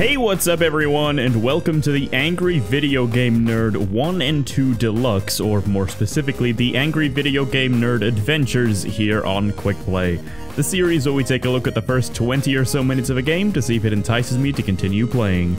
Hey, what's up everyone, and welcome to the Angry Video Game Nerd 1 and 2 Deluxe, or more specifically, the Angry Video Game Nerd Adventures here on Quick Play. The series where we take a look at the first 20 or so minutes of a game to see if it entices me to continue playing.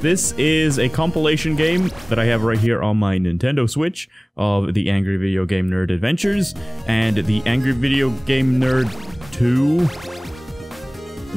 This is a compilation game that I have right here on my Nintendo Switch of the Angry Video Game Nerd Adventures and the Angry Video Game Nerd 2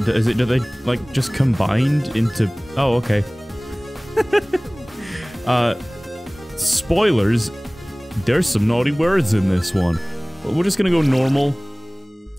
is it, do they, like, just combined into... Oh, okay. uh, spoilers. There's some naughty words in this one. We're just gonna go normal.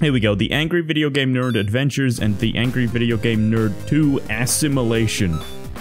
Here we go. The Angry Video Game Nerd Adventures and the Angry Video Game Nerd 2 Assimilation.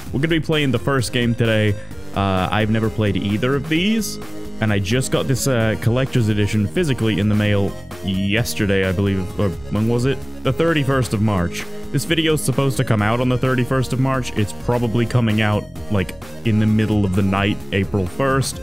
We're gonna be playing the first game today. Uh, I've never played either of these, and I just got this uh, collector's edition physically in the mail yesterday, I believe, or when was it? The 31st of March. This video is supposed to come out on the 31st of March. It's probably coming out, like, in the middle of the night, April 1st.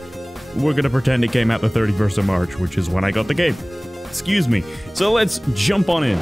We're gonna pretend it came out the 31st of March, which is when I got the game. Excuse me. So let's jump on in.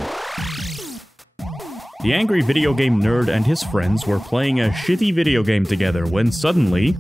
The angry video game nerd and his friends were playing a shitty video game together when suddenly...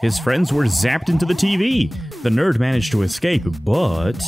His friends were zapped into the TV. The nerd managed to escape, but...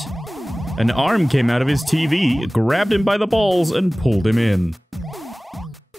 An arm came out of his TV, grabbed him by the balls, and pulled him in.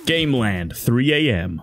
Gameland, 3 a.m.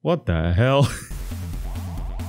What the hell?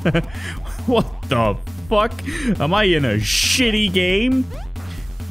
what the fuck? Am I in a shitty game?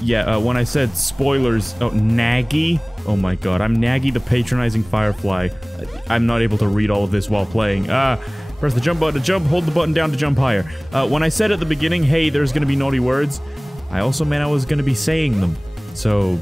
Yeah, uh, when I said spoilers, oh, Naggy? Oh my god, I'm Naggy the patronizing firefly. I'm not able to read all of this while playing. Ah, Press the jump button to jump, hold the button down to jump higher. Uh, when I said at the beginning, hey, there's gonna be naughty words, I also meant I was gonna be saying them. So,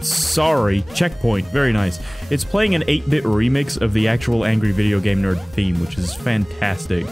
sorry. Checkpoint, very nice. It's playing an 8-bit remix of the actual Angry Video Game Nerd theme, which is fantastic.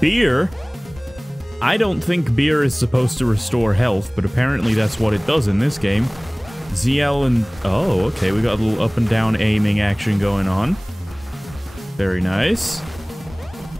Beer? I don't think beer is supposed to restore health, but apparently that's what it does in this game. ZL and... Oh, okay, we got a little up and down aiming action going on. Very nice.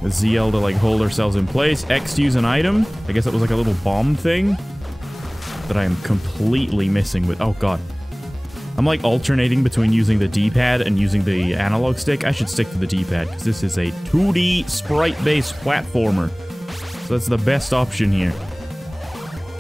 ZL to like hold ourselves in place. X to use an item. I guess that was like a little bomb thing that I am completely missing with. Oh god. I'm like alternating between using the D-pad and using the analog stick. I should stick to the D-pad because this is a 2D sprite-based platformer. So that's the best option here.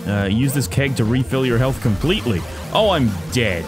Uh, use this keg to refill your health completely. Oh, I'm dead.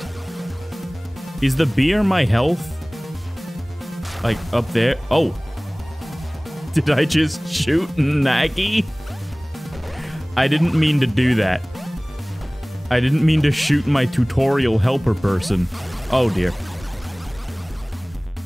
Is the beer my health? Like, up there. Oh. Did I just shoot Naggy? I didn't mean to do that. I didn't mean to shoot my tutorial helper person. Oh, dear.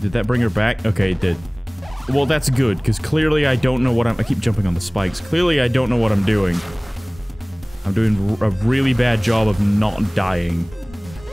Did that bring her back? Okay, it did. Well, that's good, because clearly I don't know what I'm- I keep jumping on the spikes. Clearly I don't know what I'm doing. I'm doing a really bad job of not dying.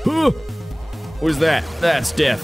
What was that? That's death.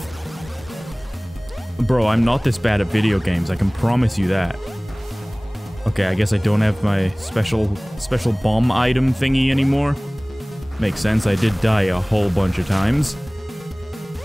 Bro, I'm not this bad at video games, I can promise you that. Okay, I guess I don't have my special special bomb item thingy anymore. Makes sense, I did die a whole bunch of times.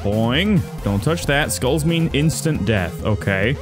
Boing. Don't touch that. Skulls mean instant death. Okay.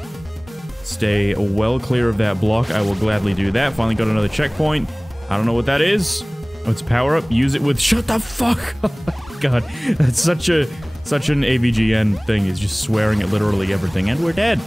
Stay well clear of that block. I will gladly do that. Finally got another checkpoint. I don't know what that is. Oh, it's power up. Use it with- Shut the fuck God, that's such a such an AVGN thing is just swearing at literally everything, and we're dead.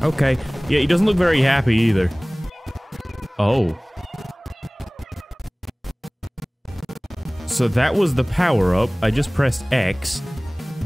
Okay. Yeah, he doesn't look very happy either. Oh. So that was the power-up. I just pressed X.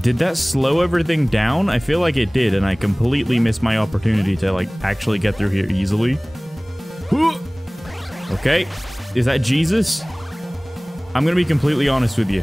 Did that slow everything down? I feel like it did, and I completely missed my opportunity to, like, actually get through here easily. Okay. Is that Jesus? I'm gonna be completely honest with you.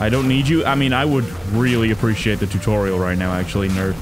I don't need you. I mean, I would really appreciate the tutorial right now, actually, nerd.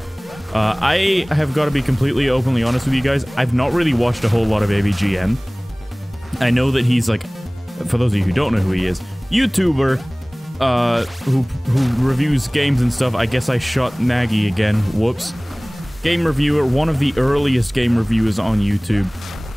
Uh, I have got to be completely openly honest with you guys. I've not really watched a whole lot of AVGN. I know that he's like, for those of you who don't know who he is, YouTuber uh, who, who reviews games and stuff. I guess I shot Naggy again. Whoops. Game reviewer, one of the earliest game reviewers on YouTube.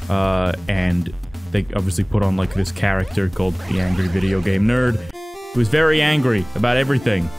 Uh, and they obviously put on like this character called the Angry Video Game Nerd who was very angry about everything.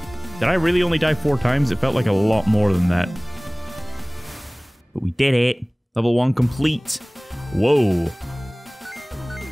Did I really only die four times? It felt like a lot more than that. But we did it. Level one complete. Whoa.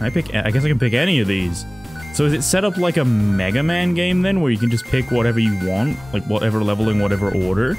I pick. I guess I can pick any of these. So is it set up like a Mega Man game then, where you can just pick whatever you want? Like whatever level in whatever order?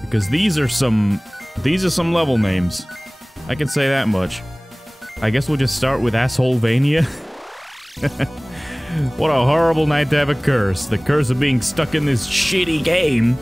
Because these are some... These are some level names. I can say that much. I guess we'll just start with Assholevania. what a horrible night to have a curse. The curse of being stuck in this shitty game.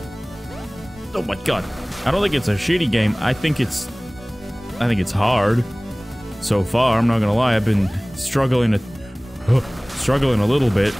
Oh my god. I don't think it's a shitty game. I think it's... I think it's hard. So far, I'm not gonna lie, I've been struggling to... struggling a little bit.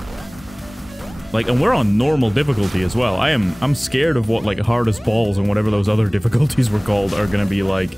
Like, and we're on normal difficulty as well. I am... I'm scared of what, like, hardest balls and whatever those other difficulties were called are gonna be like.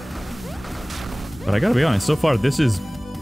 But I gotta be honest, so far, this is...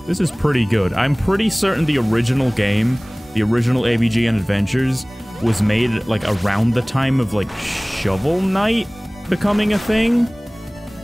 This is pretty good. I'm pretty certain the original game, the original AVGN Adventures, was made, like, around the time of, like, Shovel Knight becoming a thing.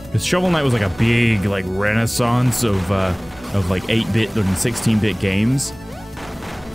Because Shovel Knight was, like, a big, like, renaissance of, uh, of, like, 8-bit and 16-bit games.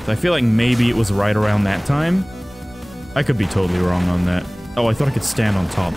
So I feel like maybe it was right around that time. I could be totally wrong on that. Oh, I thought I could stand on top.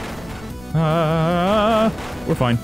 Uh, we're fine.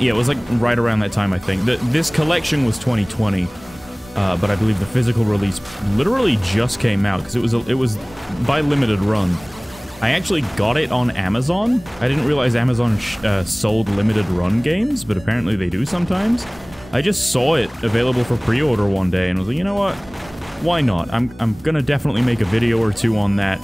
Yeah, it was like right around that time, I think. The, this collection was 2020, uh, but I believe the physical release literally just came out because it was a, it was by limited run. I actually got it on Amazon. I didn't realize Amazon uh, sold limited run games, but apparently they do sometimes. I just saw it available for pre-order one day and was like, you know what? Why not? I'm, I'm gonna definitely make a video or two on that.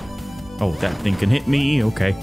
Oh, that thing can hit me. Okay.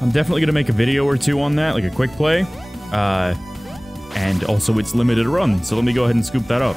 I'm definitely gonna make a video or two on that, like a quick play. Uh, and also it's limited run, so let me go ahead and scoop that up.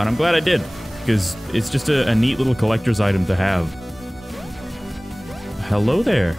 And I'm glad I did, because it's just a, a neat little collector's item to have. Hello there.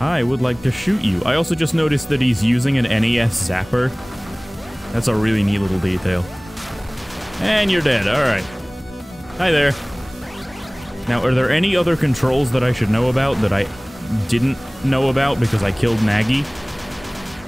I would like to shoot you. I also just noticed that he's using an NES zapper. That's a really neat little detail. And you're dead, alright. Hi there. Now, are there any other controls that I should know about that I didn't know about because I killed Naggy?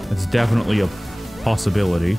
That's definitely a possibility.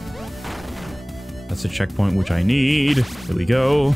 That's a checkpoint which I need. There we go.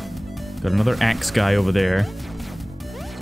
Got another axe guy over there.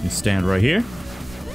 You stand right here.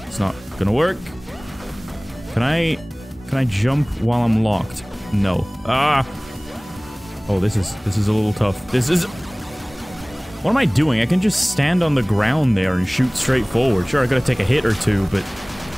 It's not gonna work. Can I... Can I jump while I'm locked? No. Ah! Oh, this is... This is a little tough. This is... What am I doing? I can just stand on the ground there and shoot straight forward. Sure, I gotta take a hit or two, but...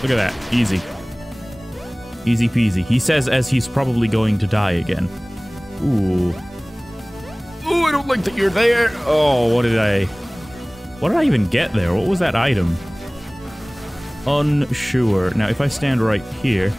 Look at that. Easy. Easy peasy. He says as he's probably going to die again. Ooh. Don't like that you're there. Oh, what did I... What did I even get there? What was that item? Unsure. Now, if I stand right here...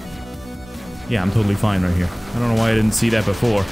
Yeah, I'm totally fine right here. I don't know why I didn't see that before.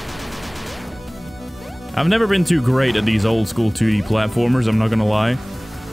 I've never been too great at these old school 2D platformers, I'm not gonna lie.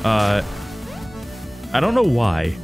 Uh... I don't know why.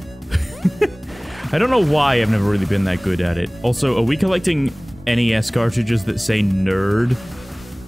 I don't know why I've never really been that good at it. Also, are we collecting NES cartridges that say nerd?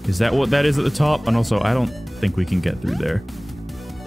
Is that what that is at the top? And also, I don't think we can get through there.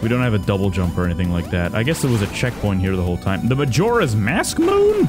We don't have a double jump or anything like that. I guess there was a checkpoint here the whole time. The Majora's Mask Moon?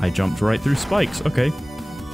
I jumped right through spikes. Okay.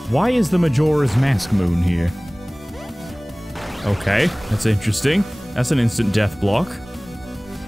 Why is the Majora's Mask Moon here? Okay, that's interesting. That's an instant death block.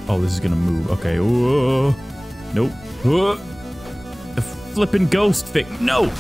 Oh, this is gonna move. Okay. Whoa. Nope. Whoa. The flipping ghost thing. No!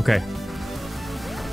Okay.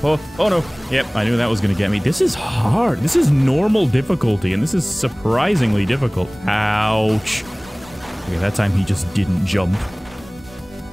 Oh, oh no. Yep, I knew that was gonna get me. This is hard. This is normal difficulty, and this is surprisingly difficult. Ouch. Okay, that time he just didn't jump.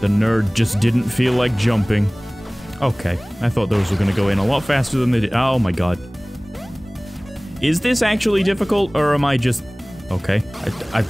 The nerd just didn't feel like jumping. Okay, I thought those were gonna go in a lot faster than they did. Oh my god. Is this actually difficult, or am I just... Okay, I, I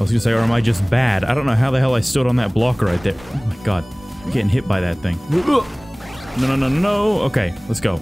I was gonna say, or am I just bad? I don't know how the hell I stood on that block right there. Oh my god. I'm getting hit by that thing. No, no, no, no. Okay, let's go.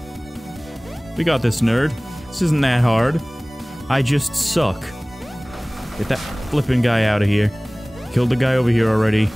We got this, nerd. This isn't that hard. I just suck. Get that flipping guy out of here. Killed the guy over here already.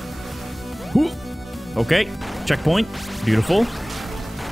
Okay, checkpoint. Beautiful.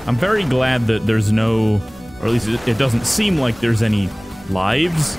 I'm very glad that there's no, or at least it doesn't seem like there's any lives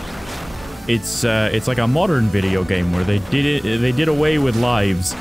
it's uh, it's like a modern video game where they did it. They did away with lives,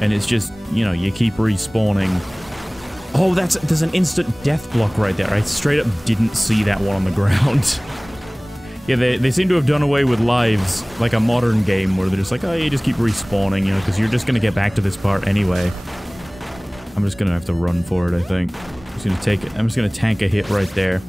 and it's just you know you keep respawning. Oh, that's there's an instant death block right there. I straight up didn't see that one on the ground. yeah, they they seem to have done away with lives like a modern game where they're just like, oh, you just keep respawning, you know, because you're just gonna get back to this part anyway. I'm just gonna have to run for it. I think. I'm just gonna take it. I'm just gonna tank a hit right there.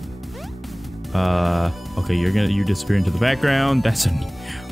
Uh, okay, you're gonna you disappear into the background. That's an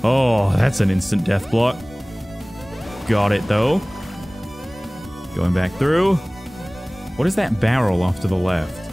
oh, that's an instant death block. Got it though. Going back through. What is that barrel off to the left?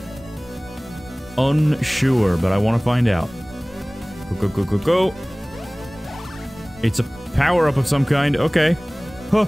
Unsure, but I want to find out. Go, go, go, go, go. It's a power-up of some kind. Okay. Huh.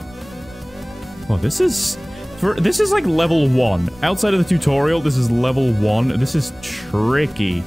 Oh, this is... For, this is like level 1. Outside of the tutorial, this is level 1. This is tricky.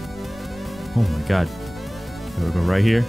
Oh my god. I Gotta go right here.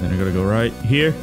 Then I gotta go right here.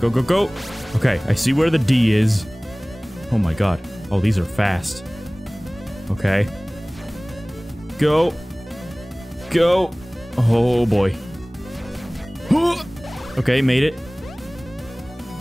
Go, go, go. Okay, I see where the D is. Oh my god. Oh, these are fast. Okay. Go. Go. Oh boy. Okay, made it.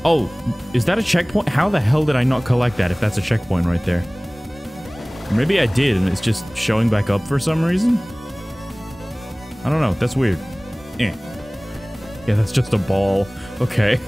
Oh, is that a checkpoint? How the hell did I not collect that if that's a checkpoint right there? maybe I did and it's just showing back up for some reason? I don't know. That's weird. Eh. Yeah, that's just a ball. Okay.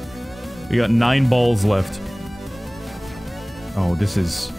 we got nine balls left. Oh, this is...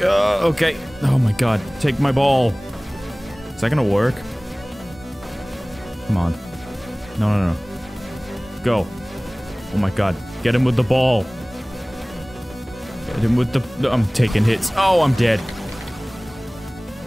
Uh, okay. Oh my god. Take my ball. Is that gonna work? Come on. No, no, no. Go. Oh my god. Get him with the ball. Get him with the... I'm taking hits. Oh, I'm dead.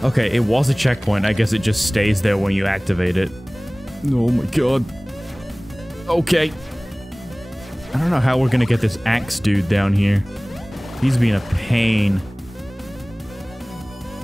Okay, it was a checkpoint. I guess it just stays there when you activate it. Oh my god. Okay. I don't know how we're gonna get this axe dude down here. He's being a pain.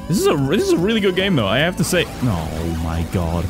This is a this is a really good game though. I have to say. Oh my god.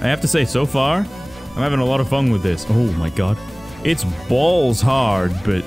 I have to say, so far, I'm having a lot of fun with this. Oh my god. It's balls hard, but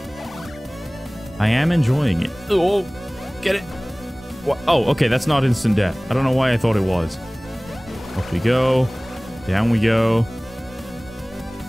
I am enjoying it. Oh, get it. What? Oh, okay, that's not instant death. I don't know why I thought it was. Up we go. Down we go.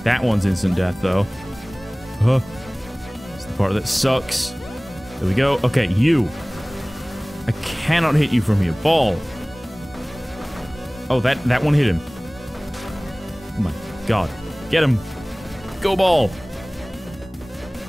That one's instant death, though. Huh. It's the part that sucks. There we go. Okay, you. I cannot hit you from here. Ball. Oh, that, that one hit him. Oh my god. Get him. Go ball.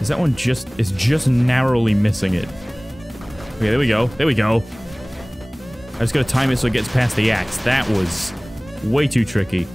Is that one just, is just narrowly missing it? Okay, there we go. There we go. I just gotta time it so it gets past the axe. That was way too tricky.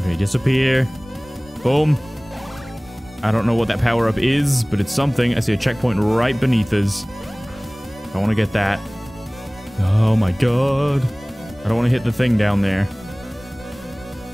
Okay, disappear. Boom. I don't know what that power-up is, but it's something. I see a checkpoint right beneath us. I want to get that. Oh my god. I don't want to hit the thing down there.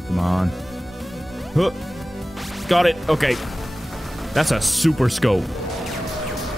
Come on. Huh. Got it. Okay. That's a super scope.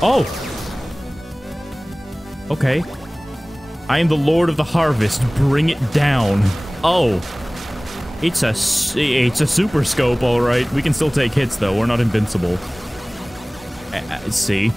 Oh. Okay. I am the Lord of the Harvest. Bring it down. Oh. It's a it's a super scope, all right. We can still take hits though. We're not invincible. Uh, see.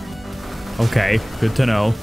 Okay, good to know.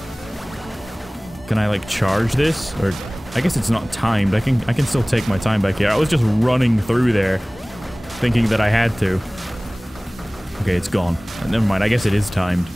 Can I like charge this or I guess it's not timed. I can I can still take my time back here. I was just running through there thinking that I had to. Okay, it's gone. Never mind. I guess it is timed.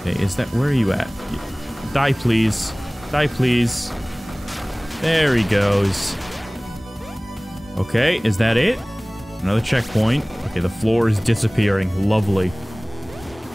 Okay, is that where are you at? Die please. Die please. There he goes. Okay, is that it? Another checkpoint. Okay, the floor is disappearing. Lovely.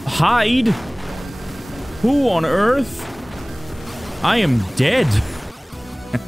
Hide? Who on earth? I am dead.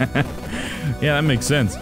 yeah, that makes sense.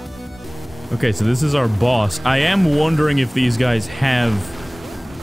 Okay, so this is our boss. I am wondering if these guys have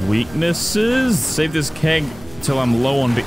weaknesses. Save this keg till I'm low on...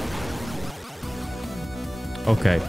Okay.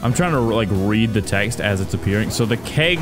I'm trying to, like, read the text as it's appearing. So the keg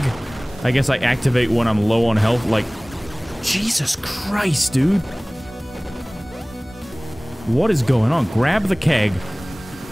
I guess I activate when I'm low on health, like... Jesus Christ, dude! What is going on? Grab the keg.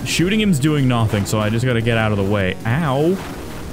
Shooting him's doing nothing, so I just gotta get out of the way. Ow!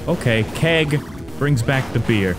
Okay, keg brings back the beer.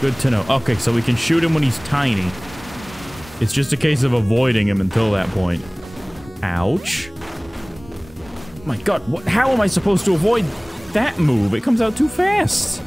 Good to know. Okay, so we can shoot him when he's tiny. It's just a case of avoiding him until that point. Ouch. My god, what, how am I supposed to avoid that move? It comes out too fast.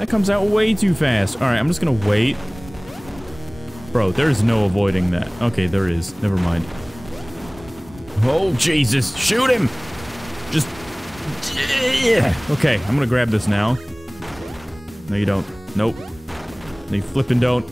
That comes out way too fast. Alright, I'm just gonna wait. Bro, there's no avoiding that. Okay, there is. Never mind. Oh, Jesus. Shoot him! Just... Okay, I'm gonna grab this now. No, you don't. Nope. No, you flipping don't.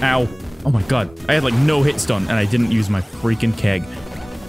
Ow. Oh my god. I had like no hit stun and I didn't use my freaking keg.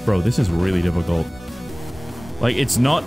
Bro, this is really difficult. Like, it's not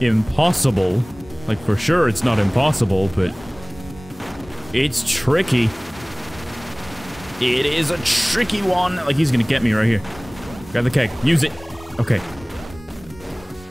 impossible. Like, for sure it's not impossible, but... It's tricky. It is a tricky one. Like, he's gonna get me right here. Grab the keg. Use it. Okay.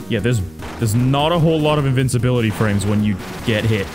Yeah, there's there's not a whole lot of invincibility frames when you get hit.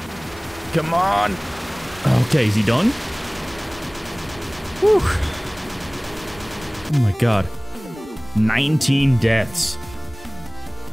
Come on. Okay, is he done? Whew. Oh my god. 19 deaths.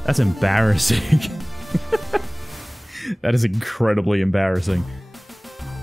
That's embarrassing. that is incredibly embarrassing.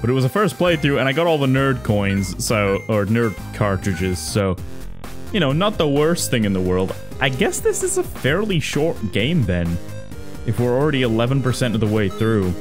But it was a first playthrough, and I got all the nerd coins, so, or nerd cartridges, so, you know, not the worst thing in the world. I guess this is a fairly short game then, if we're already 11% of the way through.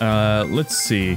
Uh, let's see.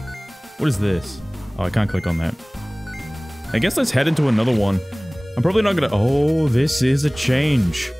What is this? Oh, I can't click on that. I guess let's head into another one. I'm probably not gonna- Oh, this is a change.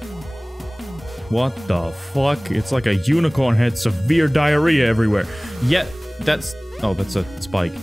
What the fuck? It's like a unicorn had severe diarrhea everywhere. Yet, that's... Oh, that's a spike.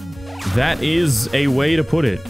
That is a way to put it.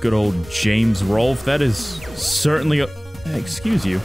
Good old James Rolfe. That is certainly a... Excuse you.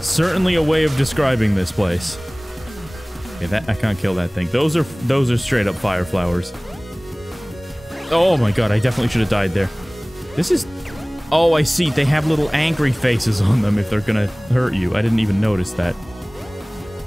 Certainly a way of describing this place. Okay, that I can't kill that thing. Those are those are straight up fire flowers. Oh my god, I definitely should have died there. This is... Oh, I see. They have little angry faces on them if they're gonna hurt you. I didn't even notice that.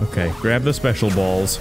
Okay, grab the special balls.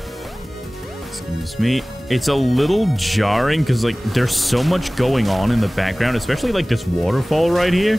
Excuse me. It's a little jarring because, like, there's so much going on in the background, especially, like, this waterfall right here.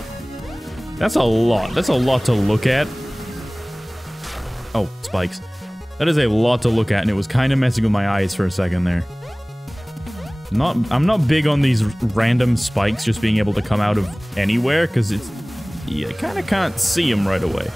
That's a lot. That's a lot to look at. Oh, spikes. That is a lot to look at, and it was kind of messing with my eyes for a second there. Not, I'm not big on these random spikes just being able to come out of anywhere, because it's, you kind of can't see them right away.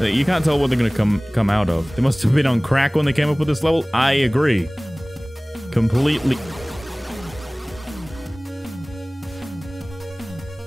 You can't tell what they're gonna come come out of. They must have been on crack when they came up with this level. I agree. Completely.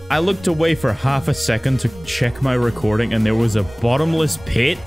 I looked away for half a second to check my recording and there was a bottomless pit.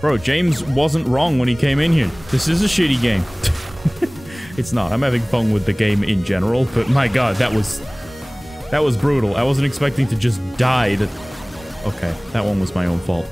Bro, James wasn't wrong when he came in here. This is a shitty game. it's not. I'm having fun with the game in general, but my god, that was... That was brutal. I wasn't expecting to just die to Okay, that one was my own fault.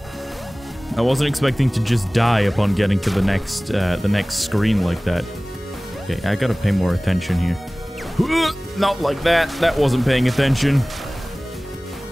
I wasn't expecting to just die upon getting to the next, uh, the next screen like that. Okay, I gotta pay more attention here. Not like that. That wasn't paying attention.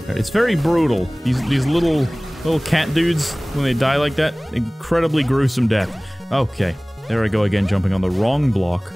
It's very brutal. These these little little cat dudes when they die like that, incredibly gruesome death. Okay, there I go again, jumping on the wrong block.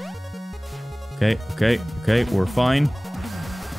Okay, okay, okay, we're fine.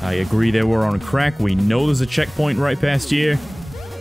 I agree that we're on a crack. We know there's a checkpoint right past here.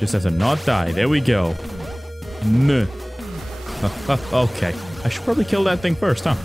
Just have to not die. There we go. Meh. okay. I should probably kill that thing first, huh?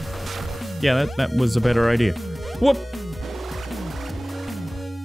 Yeah, that, that was a better idea. Whoop!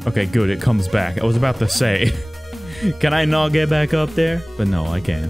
Okay, good. It comes back. I was about to say. Can I not get back up there? But no, I can.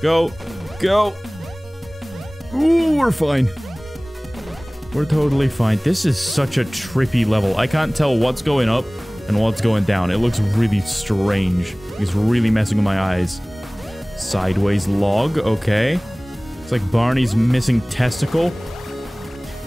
Go. Go. Ooh, we're fine. We're totally fine. This is such a trippy level. I can't tell what's going up and what's going down. It looks really strange. It's really messing with my eyes. Sideways log, okay. It's like Barney's missing testicle.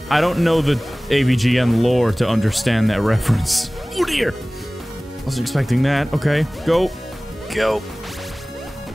I don't know the AVGN lore to understand that reference. Oh dear! I wasn't expecting that. Okay, go. Go.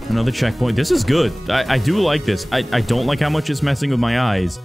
Another checkpoint. This is good. I, I do like this. I, I don't like how much it's messing with my eyes.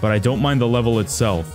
But I don't mind the level itself.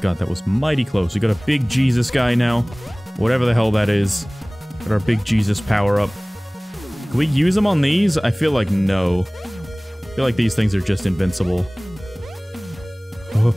God, that was mighty close. We got a big Jesus guy now. Whatever the hell that is. Got our big Jesus power up. Can we use them on these? I feel like no. I feel like these things are just invincible. Oh,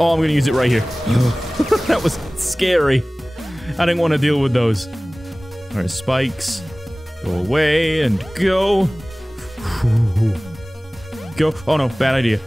oh I'm gonna use it right here. that was scary. I didn't want to deal with those. Alright, spikes. Go away and go. Go. Oh no, bad idea.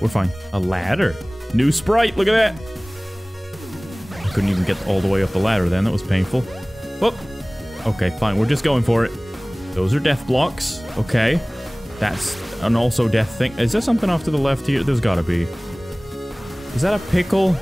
We're fine. A ladder. New sprite, look at that. I couldn't even get all the way up the ladder then, that was painful. Whoop. Okay, fine, we're just going for it. Those are death blocks. Okay. That's an also death thing. Is there something off to the left here? There's gotta be. Is that a pickle?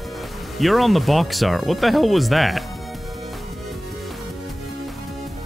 You're on the box art. What the hell was that?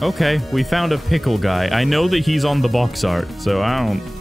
Okay, we found a pickle guy. I know that he's on the box art, so I don't...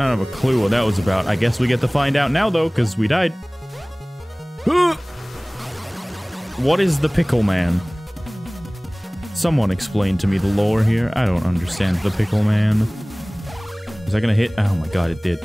I don't have a clue what that was about. I guess we get to find out now, though, because we died. What is the Pickle Man? Someone explain to me the lore here. I don't understand the Pickle Man. Is that gonna hit? Oh my god, it did.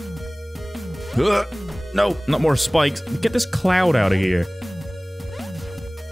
No, not more spikes. Get this cloud out of here.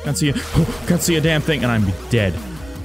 Can't see a- oh, can't see a damn thing, and I'm dead.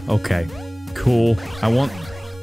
Okay, cool. I want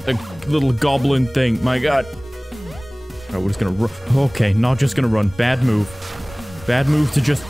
a little goblin thing. My god. Alright, we're just gonna run. Okay, not just gonna run. Bad move. Bad move to just...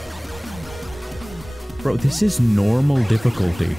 Bro, this is normal difficulty.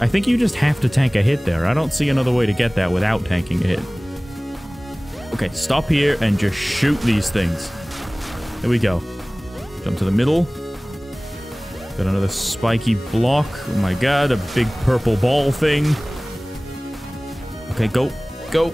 I think you just have to tank a hit there. I don't see another way to get that without tanking a hit. Okay, stop here and just shoot these things. There we go. Jump to the middle. Got another spiky block. Oh my god, a big purple ball thing. Okay, go. Go.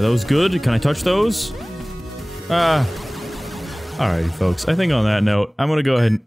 Are those good? Can I touch those? Ah. Uh, Alrighty, folks. I think on that note, I'm gonna go ahead and...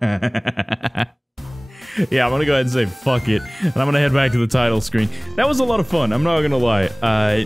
yeah, I'm gonna go ahead and say fuck it. And I'm gonna head back to the title screen. That was a lot of fun, I'm not gonna lie. Uh,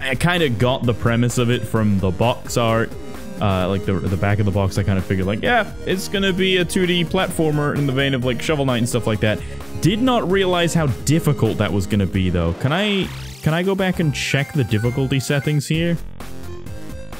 I kind of got the premise of it from the box art. Uh, like the, the back of the box, I kind of figured like, yeah, it's gonna be a 2D platformer in the vein of like Shovel Knight and stuff like that. Did not realize how difficult that was gonna be though. Can I, can I go back and check the difficulty settings here?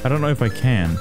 I don't know if I can.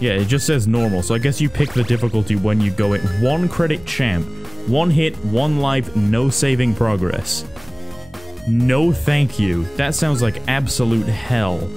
Yeah, it just says normal, so I guess you pick the difficulty when you go in. One credit champ. One hit, one life, no saving progress. No thank you. That sounds like absolute hell.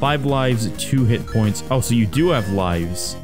Five lives, two hit points. Oh, so you do have lives.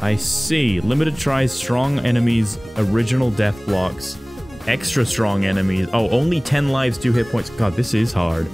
I see. Limited tries, strong enemies, original death blocks, extra strong enemies. Oh, only 10 lives, two hit points. God, this is hard.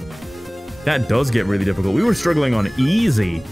That does get really difficult. We were struggling on easy.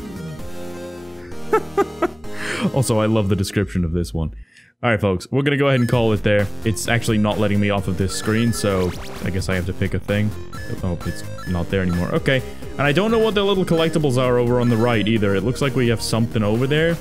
also, I love the description of this one. Alright, folks, we're gonna go ahead and call it there. It's actually not letting me off of this screen, so I guess I have to pick a thing. Oh, it's not there anymore. Okay, and I don't know what the little collectibles are over on the right either. It looks like we have something over there.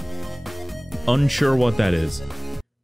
Unsure what that is.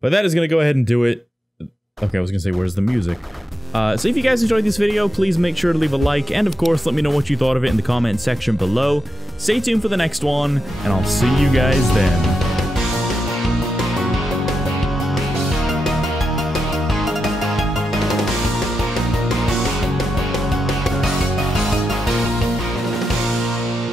But that is gonna go ahead and do it. Okay, I was gonna say, where's the music? Uh, so if you guys enjoyed this video, please make sure to leave a like, and of course, let me know what you thought of it in the comment section below. Stay tuned for the next one, and I'll see you guys then.